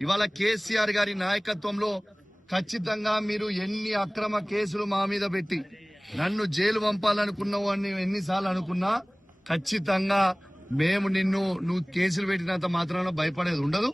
ఇవాళ కేసీఆర్ గారి నాయకత్వంలో ఖచ్చితంగా మీరు ఎన్ని అక్రమ కేసులు మా మీద పెట్టి నన్ను జైలు పంపాలనుకున్నావు అని ఎన్నిసార్లు అనుకున్నా ఖచ్చితంగా మేము నిన్ను నువ్వు కేసులు పెట్టినంత మాత్రాన భయపడేది ఉండదు.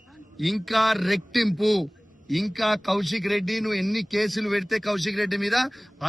ఇంకా రెట్టింపు ఇంకా కౌశిక్ రెడ్డి నువ్వు ఎన్ని కేసులు పెడితే కౌశిక్ రెడ్డి మీద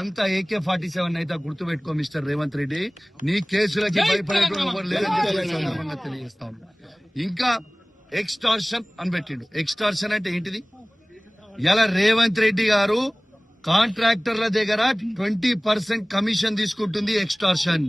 అంత ఏకే ఫార్టీ సెవెన్ అయితే గుర్తు పెట్టుకో మిస్టర్ రేవంత్ రెడ్డి. నీ కేసులకి భయపడేటువంటి ఎవరు లేదని తెలియజేస్తా ఉన్నా. ఇంకా ఎక్స్టార్షన్ అని పెట్టిండు ఎక్స్టార్షన్ అంటే ఏంటిది? ఇలా రేవంత్ రెడ్డి గారు కాంట్రాక్టర్ల దగ్గర ట్వంటీ పర్సెంట్ కమిషన్ తీసుకుంటుంది ఎక్స్టార్షన్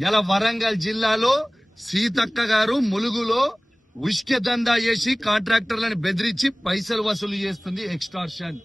ఇలా వరంగల్ జిల్లాలో సీతక్క గారు ములుగులో ఉష్కె దందా చేసి కాంట్రాక్టర్లను బెదిరించి పైసలు వసూలు చేస్తుంది ఎక్స్టార్షన్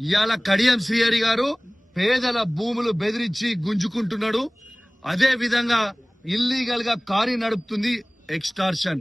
ఇవాళ కడియం శ్రీహరి గారు పేదల భూములు బెదిరించి గుంజుకుంటున్నాడు. అదే విధంగా ఇల్లీగల్గా కారీ నడుపుతుంది ఎక్స్టార్షన్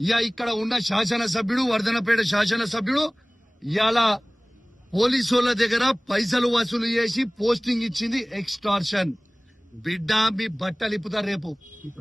ఇక ఇక్కడ ఉన్న శాసనసభ్యుడు వర్ధనపేట శాసనసభ్యుడు ఇవాళ పోలీసుల దగ్గర పైసలు వసూలు చేసి పోస్టింగ్ ఇచ్చింది ఎక్స్టార్షన్. బిడ్డ మీ బట్టలు ఇప్పుతారు రేపు.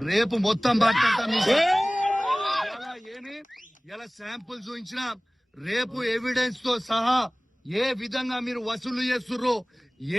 రేపు మొత్తం ఇలా ఏమి? ఇలా శాంపుల్ చూపించిన రేపు ఎవిడెన్స్తో సహా ఏ విధంగా మీరు వసూలు చేస్తుర్రో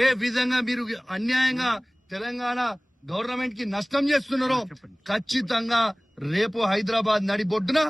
ఏ విధంగా మీరు అన్యాయంగా తెలంగాణ గవర్నమెంట్కి నష్టం చేస్తున్నారో ఖచ్చితంగా రేపు హైదరాబాద్ నడిబొడ్డున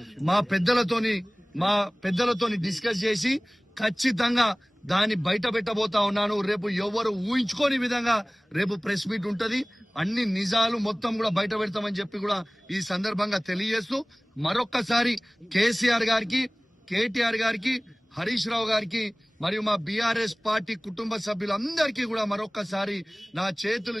మా పెద్దలతోని మా పెద్దలతోని డిస్కస్ చేసి ఖచ్చితంగా దాన్ని బయట పెట్టబోతా ఉన్నాను. రేపు ఎవరు ఊహించుకోని విధంగా రేపు ప్రెస్ మీట్ ఉంటది. అన్ని నిజాలు మొత్తం కూడా బయట పెడతామని చెప్పి కూడా ఈ సందర్భంగా తెలియజేస్తూ మరొక్కసారి కేసీఆర్ గారికి కేటీఆర్ గారికి హరీష్ రావు గారికి మరియు మా బీఆర్ఎస్ పార్టీ కుటుంబ సభ్యులందరికీ కూడా మరొక్కసారి నా చేతులు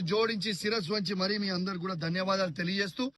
జోడించి శిరస్సు వంచి మరీ మీ అందరు కూడా ధన్యవాదాలు తెలియజేస్తూ